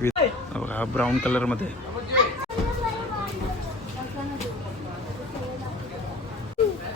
हा ब्राऊन कलरमध्ये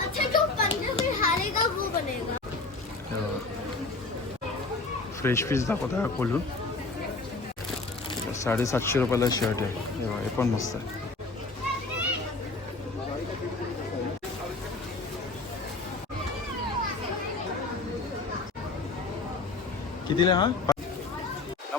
अच्छा जो पंद्रह में हारेगा वो बनेगा. फ्रेश पीस दाखवतो खोलून. साडेसातशे रुपयाला शर्ट आहे. बघा, हे पण मस्त आहे. कितीला हा?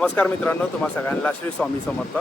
नमस्कार मित्रांनो तुम्हा सगळ्यांना श्री स्वामी समर्थ.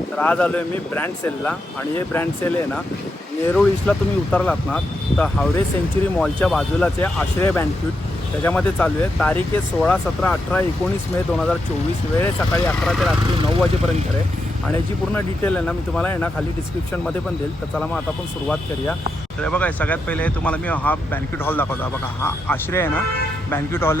तर आज आलो आहे मी ब्रँड सेलला आणि हे ब्रँड सेल आहे ना नेरूळ ईस्टला तुम्ही उतरलात ना तर हावडे सेंचुरी मॉलच्या बाजूलाच आहे आश्रय बँक्यूट त्याच्यामध्ये चालू आहे. तारीख आहे सोळा सतरा अठरा एकोणीस मे दोन हजार चोवीस. वेळ सकाळी अकरा ते रात्री नऊ वाजेपर्यंत आहे. आणि याची पूर्ण डिटेल आहे ना मी तुम्हाला आहे ना खाली डिस्क्रिप्शनमध्ये पण देईल. तर चला मग आता आपण सुरुवात करूया. तर बघा सगळ्यात पहिले तुम्हाला मी हा बँक्यूट हॉल दाखवतो. बघा हा आश्रय आहे ना बँक्यूट हॉल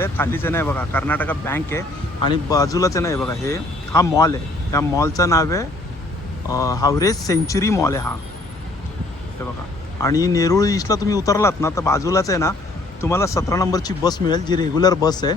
आहे. खालीच आहे बघा कर्नाटका बँक आहे. आणि बाजूलाच आहे ना हे बघा हे हा मॉल आहे. त्या मॉलचं नाव आहे हावरेज सेंचुरी मॉल आहे हा. हे बघा. आणि नेरूळ ईस्टला तुम्ही उतरलात ना तर बाजूलाच आहे ना तुम्हाला सतरा नंबरची बस मिळेल जी रेग्युलर बस आहे.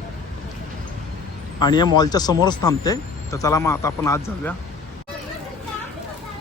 आणि या मॉलच्या समोरच थांबते. तर चला मग आता आपण आज जाऊया.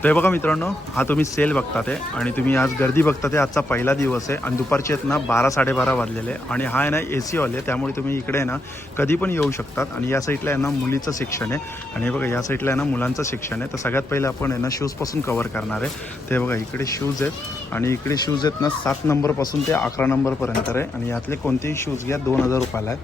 ते बघा मित्रांनो हा तुम्ही सेल बघता ते आणि तुम्ही आज गर्दी बघता ते आजचा पहिला दिवस आहे. आणि दुपारचे आहेत ना बारा साडेबारा वाजलेले आणि हा आहे ना ए सी हॉल आहे. त्यामुळे तुम्ही इकडे आहे ना कधी पण येऊ शकतात. आणि या साईडला आहे ना मुलीचं सेक्शन आहे. आणि हे बघा या साईडला आहे ना मुलांचं सेक्शन आहे. तर सगळ्यात पहिले आपण आहे ना शूजपासून कवर करणार आहे. ते बघा इकडे शूज आहेत. आणि इकडे शूज आहेत ना सात नंबरपासून ते अकरा नंबरपर्यंत आहे. आणि यातले कोणतेही शूज घ्या दोन हजार रुपयाला आहे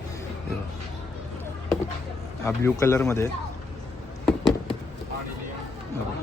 हा ब्ल्यू कलरमध्ये आहे. हे बघा.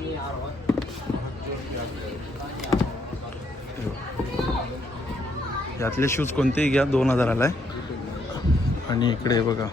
यातले शूज कोणतेही घ्या दोन हजाराला आहे. आणि इकडे बघा.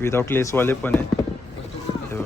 विदाउट लेसवाले पण आहे. हे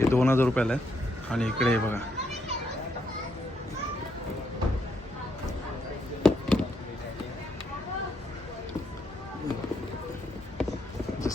हे दोन हजार रुपयाला आहे. आणि इकडे बघा.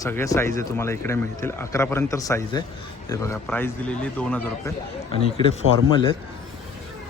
सगळे साईज आहे तुम्हाला इकडे मिळतील. अकरापर्यंत साईज आहे. हे बघा प्राईस दिलेली दोन हजार रुपये. आणि इकडे फॉर्मल आहेत.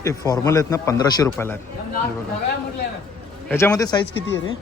ते फॉर्मल आहेत ना पंधराशे रुपयाला आहेत. हे बघा. ह्याच्यामध्ये साईज किती आहे रे?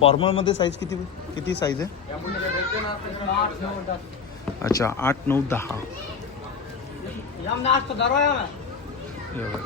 फॉर्मलमध्ये साईज किती किती साईज आहे? अच्छा आठ नऊ दहा.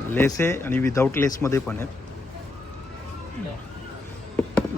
लेस आहे आणि विदाऊट लेसमध्ये पण आहेत.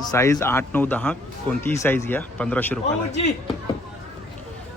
साईज आठ नऊ दहा कोणतीही साईज घ्या पंधराशे रुपयाला.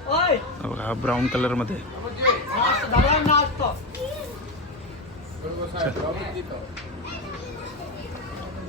हे बघा, हा ब्राऊन कलरमध्ये.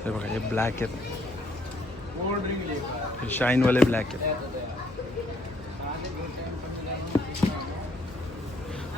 हे बघा हे ब्लॅक आहेत. हे शाईनवाले ब्लॅक आहेत.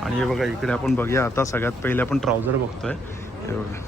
आणि हे बघा इकडे आपण बघूया आता सगळ्यात पहिले आपण ट्राउझर बघतोय. हे बघा.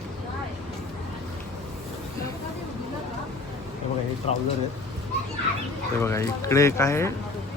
हे ट्राउझर आहेत. हे बघा इकडे काय आहे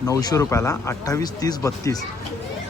नऊशे रुपयाला अठ्ठावीस तीस बत्तीस.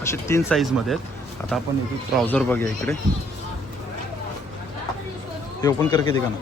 असे तीन साईजमध्ये आहेत. आता आपण इथे ट्राउझर बघूया इकडे. हे ओपन करके दिखा ना?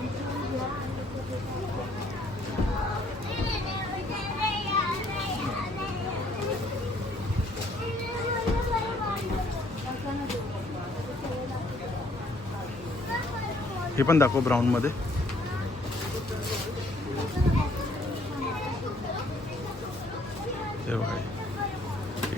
हे पण दाखव ब्राऊनमध्ये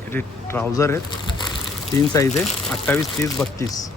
इकडे ट्राउझर आहेत. तीन साईज आहे. अठ्ठावीस तीस बत्तीस.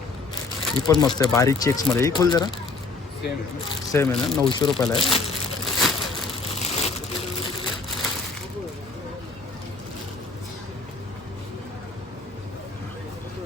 ही पण मस्त आहे. बारीक चेक्समध्ये ही खोल जरा. सेम आहे ना? नऊशे रुपयाला आहे.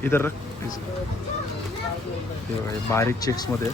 इधर रख. बारीक चेक्समध्ये.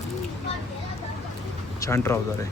छान ट्राउझर आहे.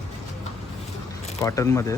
कॉटनमध्ये.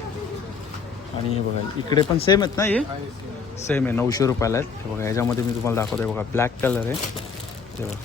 आणि हे बघा इकडे पण सेम आहेत ना हे? सेम आहे नऊशे रुपयाला आहेत. हे बघा याच्यामध्ये मी तुम्हाला दाखवतो बघा ब्लॅक कलर आहे. ते बघा.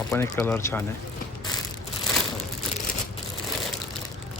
आपण एक कलर छान आहे.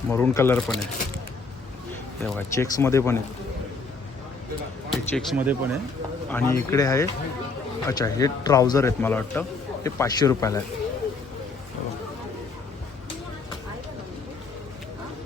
मरून कलर पण आहे. ते बघा चेक्समध्ये पण आहे हे चेक्समध्ये पण आहे. आणि इकडे आहे अच्छा हे ट्राउझर आहेत मला वाटतं. हे पाचशे रुपयाला आहे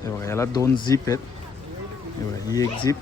हे बघा याला दोन झीप आहेत. एवढा ही एक झीप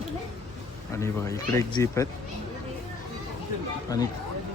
आणि बघा इकडे एक झीप आहेत. आणि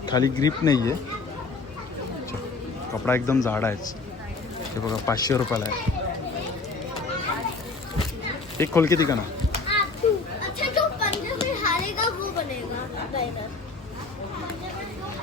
खाली ग्रीप नाही आहे. कपडा एकदम जाडा आहे. हे बघा पाचशे रुपयाला आहे. एक खोल किती का ना?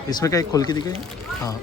इसमें क्या एक खोल के दिखे हाँ.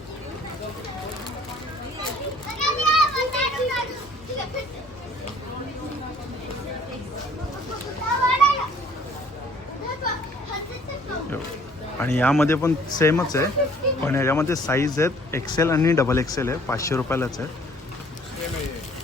आणि यामध्ये पण सेमच आहे. पण याच्यामध्ये साईज आहेत एक्सेल आणि डबल एक्सेल आहे. पाचशे रुपयालाच आहे.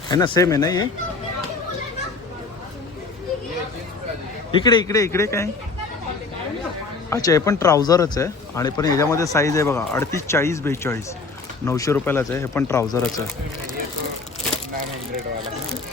है ना? सेम आहे ना हे? इकडे इकडे इकडे काय? अच्छा हे पण ट्राउझरच आहे. आणि पण ह्याच्यामध्ये साईज आहे बघा. अडतीस चाळीस बेचाळीस. नऊशे रुपयालाच आहे. हे पण ट्राउझरच आहे.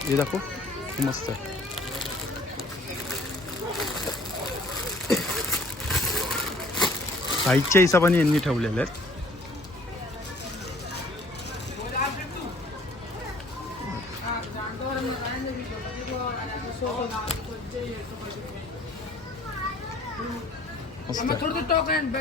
हे दाखव. मस्त आहे. साईजच्या हिशोबाने यांनी ठेवलेले आहेत.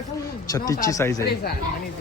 हूँ छत्तीसची साईज आहे.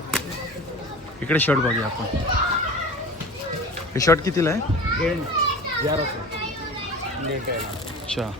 इकडे शर्ट बघूया आपण. हे शर्ट कितीला आहे? अच्छा.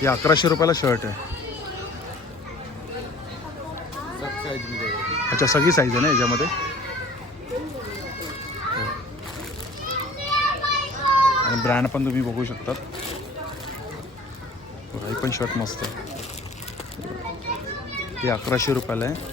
हे अकराशे रुपयाला शर्ट आहे. अच्छा सगळी साईज आहे ना याच्यामध्ये? आणि ब्रँड पण तुम्ही बघू शकतात. हे पण शर्ट मस्त आहे. हे अकराशे रुपयाला आहे.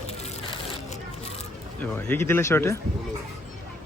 हे कितीला शर्ट आहे?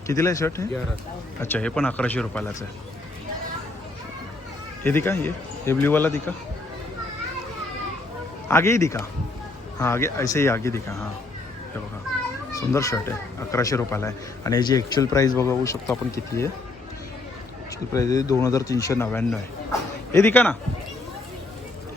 कितीला आहे शर्ट हे? अच्छा हे पण अकराशे रुपयालाच आहे. हे दिका हे. हे ब्ल्यूवाला दिका आगे ही दिखा. हाँ आगे ऐसे ही आगे दिखा. हाँ हे बघा. सुंदर शर्ट आहे. अकराशे रुपयाला आहे. आणि याची ॲक्च्युअल प्राईस बघू शकतो आपण किती आहे. ॲक्च्युअल प्राईस आहे दोन हजार तीनशे नव्याण्णव आहे. हे दिका ना.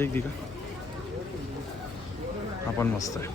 एक दिका हा पण मस्त आहे.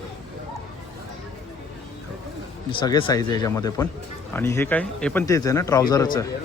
सगळे साईज आहे याच्यामध्ये पण. आणि हे काय? हे पण तेच आहे ना ट्राउझरच आहे.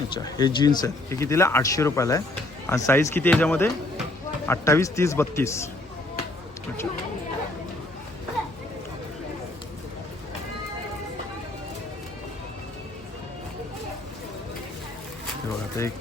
अच्छा हे जीन्स आहे. हे कितीला? आठशे रुपयाला आहे. आणि साईज किती आहे याच्यामध्ये? अठ्ठावीस तीस बत्तीस. अच्छा बघा आता एक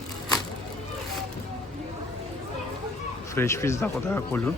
फ्रेश पीस दाखवत का खोलून.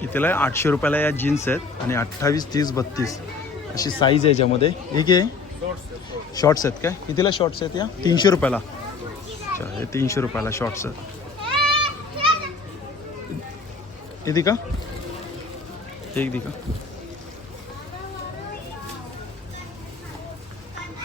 कितीला आहे? आठशे रुपयाला या जीन्स आहेत आणि अठ्ठावीस तीस बत्तीस. अशी साईज आहे याच्यामध्ये. हे की शॉर्ट्स आहेत काय? कितीला शॉर्ट्स आहेत या? तीनशे रुपयाला. हे तीनशे रुपयाला शॉर्टचं येते का एक दे का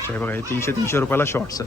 हे बघा हे तीनशे तीनशे रुपयाला शॉर्ट्स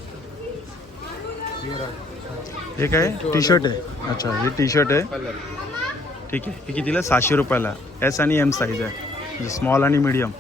हे काय? टी शर्ट आहे. अच्छा हे टी शर्ट आहे. ठीक आहे. हे कितीला? सहाशे रुपयाला. एस आणि एम साईज आहे. म्हणजे स्मॉल आणि मीडियम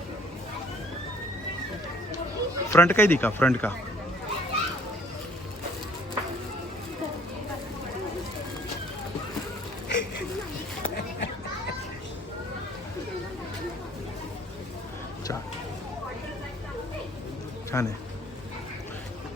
फ्रंट काय दी का फ्रंट का?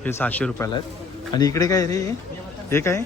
हे सहाशे रुपयाला आहेत. आणि इकडे काय रे? हे? काय?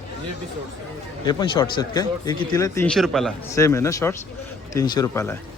हे पण शॉर्ट्स आहेत काय? हे कितीला आहे? तीनशे रुपयाला. सेम आहे ना शॉर्ट्स तीनशे रुपयाला आहे.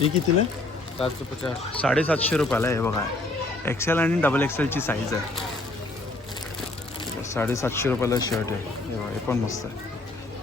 हे कितीला आहे? सात सौ पचास. साडेसातशे रुपयाला आहे बघा. एक्सेल आणि डबल एक्सेलची साईज आहे. साडेसातशे रुपयाला शर्ट आहे. हे पण मस्त आहे.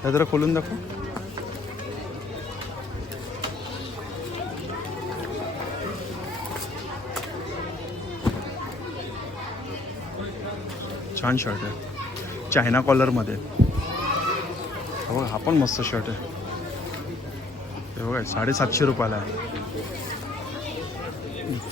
हे जरा खोलून दाखव. छान शर्ट आहे. चायना कॉलरमध्ये हो बघा हा पण मस्त शर्ट आहे. हे बघा साडेसातशे रुपयाला आहे.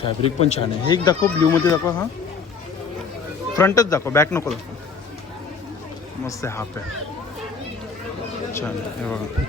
फॅब्रिक पण छान आहे. हे एक दाखव ब्ल्यूमध्ये दाखव हा. फ्रंटच दाखव बॅक नको दाखव. मस्त आहे हाफ आहे. छान हे बघा.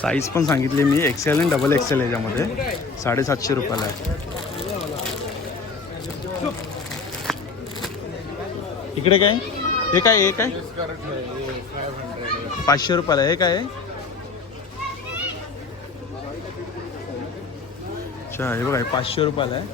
साईज पण सांगितली मी. एक्सेल आणि डबल एक्सेल याच्यामध्ये. साडेसातशे रुपयाला आहे. इकडे काय? हे काय हे काय? पाचशे रुपयाला हे काय? आहे अच्छा हे बघा पाचशे रुपयाला आहे.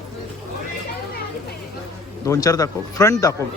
दोन चार दाखव. फ्रंट दाखव.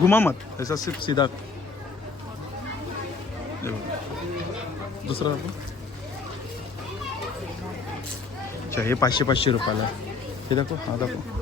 घुमा मत ऐसा सिर्फ सीधा. दुसरा दाखव. अच्छा हे पाचशे पाचशे रुपयाला. हे दाखव. हा दाखव.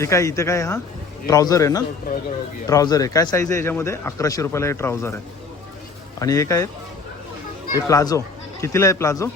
हे काय इथे काय हा? ट्राउझर आहे ना? ट्राउजर ट्राउझर आहे. काय साईज आहे याच्यामध्ये? अकराशे रुपयाला हे ट्राउझर आहे. आणि हे काय? आहे? हे प्लाझो कितीला आहे प्लाझो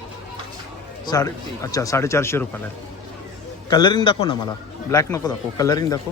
साडे अच्छा साडेचारशे रुपयाला आहे. कलरिंग दाखव ना मला. ब्लॅक नको दाखव. कलरिंग दाखव.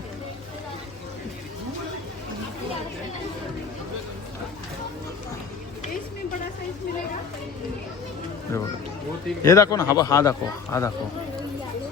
हे दाखव ना. हा हा दाखव. हा दाखव.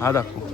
हा दाखव.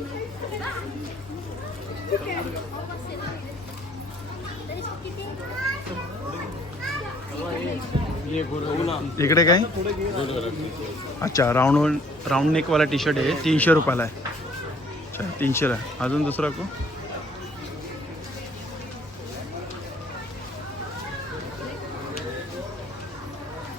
इकडे काय? अच्छा राऊंड राऊंड नेकवाला टी शर्ट आहे. तीनशे रुपयाला आहे. अच्छा तीनशेला आहे. अजून दुसरा को?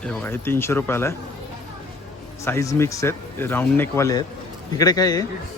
हे बघा हे तीनशे रुपयाला आहे. साईज मिक्स आहेत. राऊंड नेकवाले आहेत. इकडे काय आहे?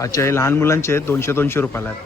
अच्छा हे लहान मुलांचे आहेत दोनशे दोनशे रुपयाला आहेत.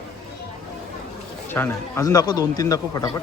छान आहे. अजून दाखव दोन तीन दाखव फटाफट.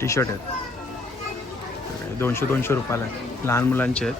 टी शर्ट आहेत. दोनशे दोनशे रुपयाला आहे लहान मुलांचे आहेत.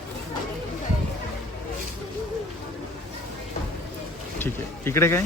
ठीक आहे. इकडे काय?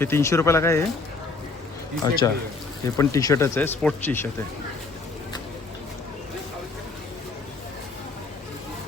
हे तीनशे रुपयाला काय आहे? अच्छा हे पण टी शर्टच आहे. स्पोर्ट्स टी शर्ट आहे.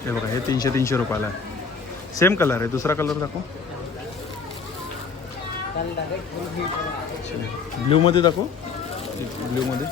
हे बघा, हे तीनशे तीनशे रुपयाला आहे. सेम कलर आहे, दुसरा कलर दाखव. ब्ल्यूमध्ये दाखव. ब्ल्यूमध्ये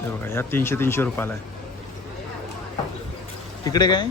हे बघा ह्या तीनशे तीनशे रुपयाला आहे. तिकडे काय?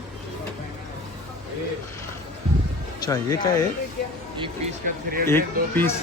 अच्छा हे काय आहे? एक पीस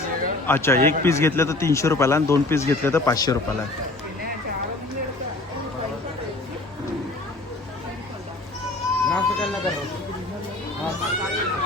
अच्छा एक पीस घेतलं तर तीनशे रुपयाला आणि दोन पीस घेतले तर पाचशे रुपयाला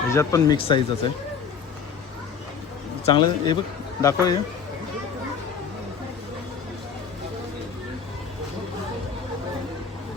ह्याच्यात पण मिक्स साईजच आहे चांगलं हे बघ दाखव हे.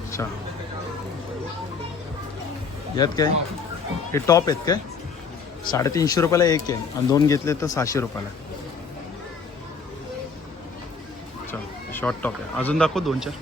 अच्छा. यात काय? हे टॉप आहेत काय? साडेतीनशे रुपयाला एक आहे. आणि दोन घेतले तर सहाशे रुपयाला. चल शॉर्ट टॉप आहे. अजून दाखव दोन चार.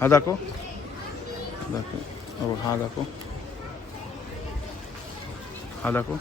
हा दाखव. दाखव. हो हा दाखव. हा दाखव.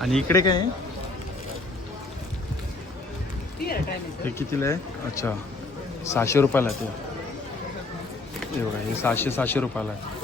आणि इकडे काय आहे? हे कितीला आहे? अच्छा. सहाशे रुपयाला आहे ते. हे बघा हे सहाशे सहाशे रुपयाला आहे.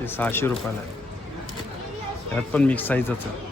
हे सहाशे रुपयाला आहे. त्यात पण मिक्स साईजच आहे.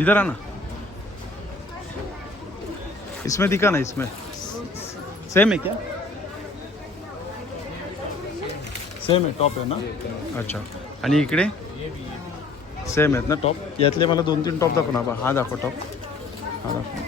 इधर आना। इसमें दिखा ना इसमें। सेम है क्या? सेम आहे टॉप आहे ना? अच्छा। आणि इकडे? सेम आहेत ना टॉप यातले मला दोन तीन टॉप दाखव ना बा. हा दाखव टॉप हा दाखव.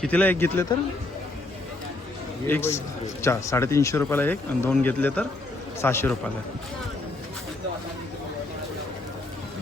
कितीला एक घेतले तर? एक चार साडेतीनशे रुपयाला एक आणि दोन घेतले तर सहाशे रुपयाला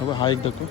अबा हा एक दाखव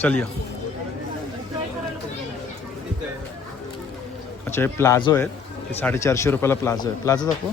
चलिए अच्छा हे प्लाझो आहेत. हे साडेचारशे रुपयाला प्लाझो आहे. प्लाझो दाखव.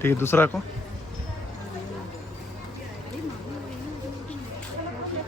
ठीक आहे दुसरा दाखव.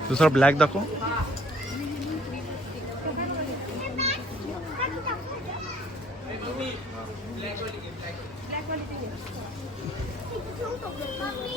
दुसरा ब्लॅक दाखव.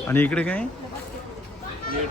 आणि इकडे काय?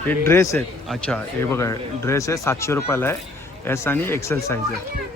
हे ड्रेस आहेत. अच्छा हे बघा ड्रेस आहे, सातशे रुपयाला आहे. एस आणि एक्सेल साईज आहे.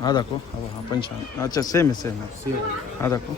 हा दाखव. हा पण छान. अच्छा सेम आहे सेम आहे. हा दाखव.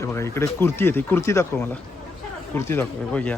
हे बघा इकडे कुर्ती आहे ती. कुर्ती दाखव मला. कुर्ती दाखव हे बघ या.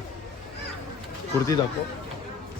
कुर्ती दाखव.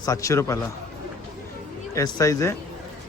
सातशे रुपयाला. एस साईज आहे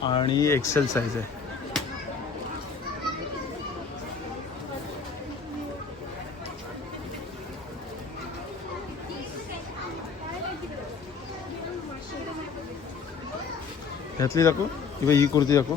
आणि एक्सेल साईज आहे. ह्यातली दाखव. ही ही कुर्ती दाखव.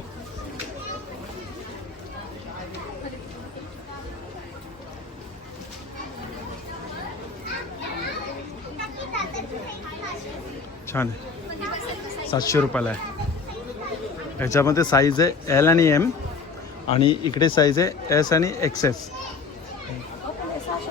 छान आहे. सातशे रुपयाला आहे. ह्याच्यामध्ये साईज आहे एल आणि एम आणि इकडे साईज आहे एस आणि एक्स एस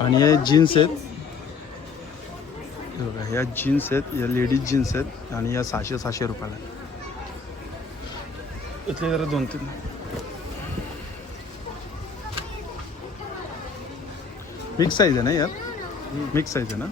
आणि हे जीन्स आहेत. बघा ह्या जीन्स आहेत या लेडीज जीन्स आहेत आणि या सहाशे सहाशे रुपयाला इथले जरा दोन तीन. मिक्स साईज आहे ना यात? मिक्स साईज आहे ना?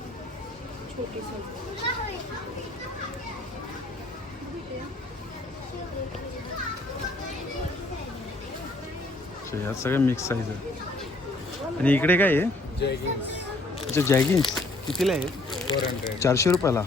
ह्या सगळ्या मिक्स साईज आहे आणि इकडे काय आहे? जॅगिन्स अच्छा जॅगिन्स कितीला आहे? फोर हंड्रेड चारशे रुपयाला.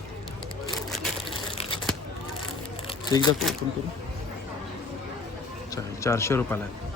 एकदा ओपन करू. चालेल चारशे रुपयाला आहे.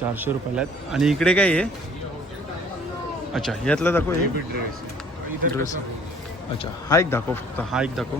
चारशे रुपयाला आहेत. आणि इकडे काय आहे? अच्छा यातला दाखव हे. ड्रेस? अच्छा हा एक दाखव फक्त हा एक दाखव.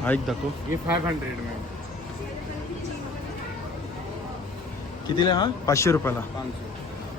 हा एक दाखव. ये फाइव हंड्रेड में कितीला हा? पाचशे रुपयाला.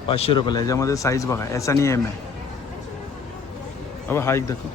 पाचशे. रुपयाला. याच्यामध्ये साईज बघा एस आणि एम आहे. अबा हा एक दाखव.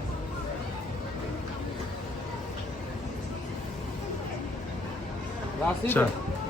अच्छा. हे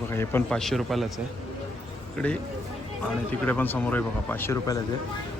बघा हे पण पाचशे रुपयालाच आहे. इकडे आणि तिकडे पण समोर आहे बघा पाचशे रुपयालाच आहे.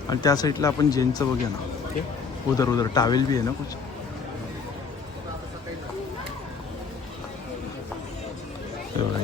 आणि त्या साईडला आपण जेनचं बघूया ना. उधर उधर टावेल बी आहे ना कुछ?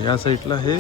या साईडला हे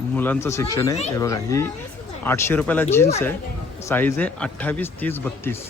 मुलांचं सेक्शन आहे. हे बघा ही आठशे रुपयाला जीन्स आहे. साईज आहे अठ्ठावीस तीस बत्तीस.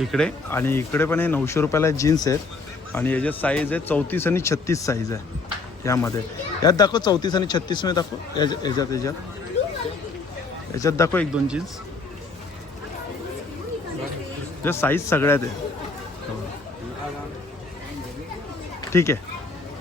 इकडे आणि इकडे पण हे नऊशे रुपयाला जीन्स आहेत. आणि याच्यात साईज आहे चौतीस आणि छत्तीस साईज आहे. यामध्ये. यात दाखव चौतीस आणि छत्तीसमध्ये दाखव. याच्या याच्यात याच्यात. याच्यात दाखव एक दोन जीन्स. जे साईज सगळ्यात आहे. ठीक आहे.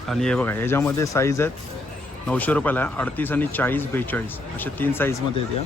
आणि हे बघा याच्यामध्ये साईज आहेत नऊशे रुपयाला. आहे अडतीस आणि चाळीस बेचाळीस. अशा तीन साईजमध्ये आहेत या.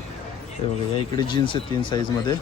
हे बघा या इकडे जीन्स आहेत तीन साईजमध्ये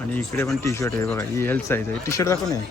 आणि इकडे पण टी शर्ट आहे बघा ही एल साईज आहे. टी शर्ट दाखव नाही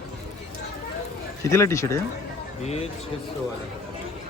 कितीला टी शर्ट आहे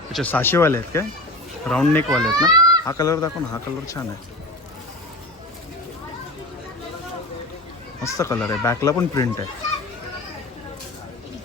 अच्छा सहाशेवाले आहेत काय? राऊंड नेकवाले आहेत ना? हा कलर दाखव ना हा कलर छान आहे. मस्त कलर आहे. बॅकला पण प्रिंट आहे.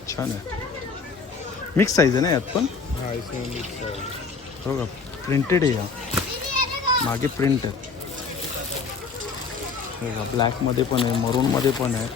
छान आहे. मिक्स साईज आहे ना यात पण? हाँ का? प्रिंटेड आहे या मागे प्रिंट आहेत हे ब्लॅकमध्ये पण आहे मरूनमध्ये पण आहे.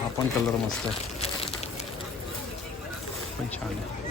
हा पण कलर मस्त आहे. पण छान आहे.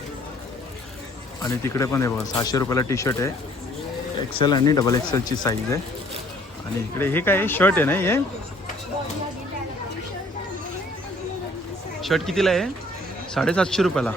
आणि तिकडे पण आहे बघा सहाशे रुपयाला टी शर्ट आहे. एक्सेल आणि डबल एक्सेलची साईज आहे. आणि इकडे हे काय शर्ट आहे ना हे? शर्ट कितीला आहे? साडेसातशे रुपयाला.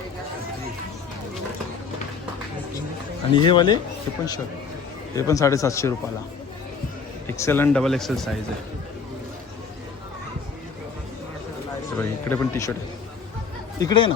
आणि हे वाले हे पण शर्ट हे पण साडेसातशे रुपयाला. एक्सेल आणि डबल एक्सेल साईज आहे. इकडे पण टी शर्ट आहे. इकडे आहे ना?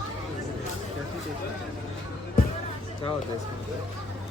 है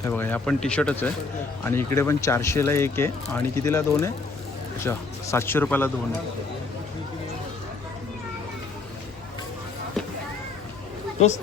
हे बघा ह्या पण टी शर्टच आहे. आणि इकडे पण चारशेला एक आहे. आणि कितीला दोन आहे? अच्छा सातशे रुपयाला दोन आहे. तोच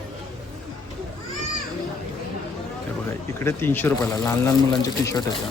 हे बघा इकडे तीनशे रुपयाला लहान लहान मुलांचे टी शर्ट आहेत.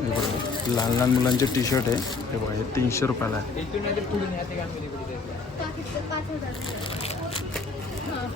हे बघा लहान लहान मुलांचे टी शर्ट आहे. हे बघा हे तीनशे रुपयाला आहे.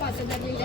पाच हजार लिहिलं.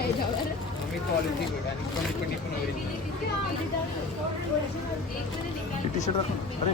टी शर्ट दाखव. अरे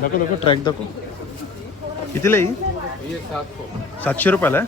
दाखव दाखव ट्रॅक दाखव. कितीला येईल सातशे. रुपयाला आहे?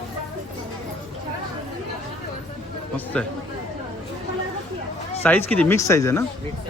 मस्त आहे. साईज किती? मिक्स साईज आहे ना? मिक्स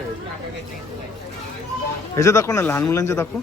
ह्याचं दाखव ना लहान मुलांचे दाखव.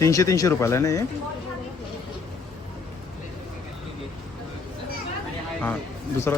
तीनशे तीनशे रुपयाला आहे ना हे? दुसरा.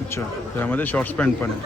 अच्छा त्यामध्ये शॉर्ट्स पॅन्ट पण आहे.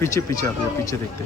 पीछे पीछे आप पीछे देखते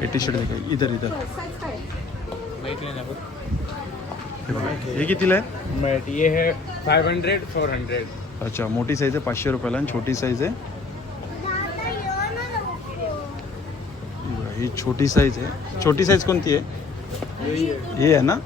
ये टी शर्ट देखा इधर इधर। हे हे कितीला आहे? ये है फाइव हंड्रेड फोर हंड्रेड अच्छा मोठी साईज आहे पाचशे रुपयाला आणि छोटी साईज आहे. ना लवकर. ही छोटी साईज आहे. छोटी साईज कोणती आहे? यही है हे ना?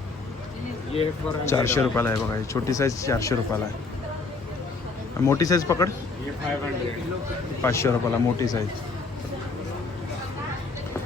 ये है फोर चारशे रुपयाला आहे बघा, ही छोटी साईज चारशे रुपयाला आहे. आणि मोठी साईज पकड. पाचशे रुपयाला मोठी साईज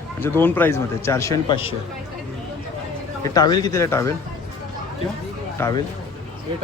म्हणजे दोन प्राईजमध्ये चारशे आणि पाचशे. हे टावेल कितीला टावेल टावेल है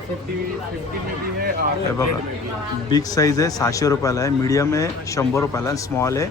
फिफ्टी फिफ्टी में है और हे 100 बघा है बिग साईज आहे, सहाशे रुपयाला आहे मीडियम आहे, शंभर रुपयाला आणि स्मॉल आहे.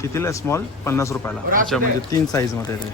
कितीला आहे? स्मॉल पन्नास रुपयाला. अच्छा म्हणजे तीन साईजमध्ये आहे ते.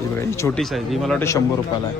ही बघा ही छोटी साईज ही मला वाटतं शंभर रुपयाला आहे.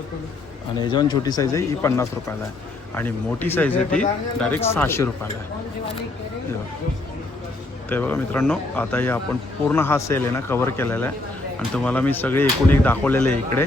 आणि याच्यावर छोटी साईज आहे ही पन्नास रुपयाला आहे. आणि मोठी साईज आहे ती डायरेक्ट सहाशे रुपयाला आहे. बघा. ते बघा मित्रांनो आता हे आपण पूर्ण हा सेल आहे ना कवर केलेला आहे. आणि तुम्हाला मी सगळे एकूण एक दाखवलेले आहे इकडे.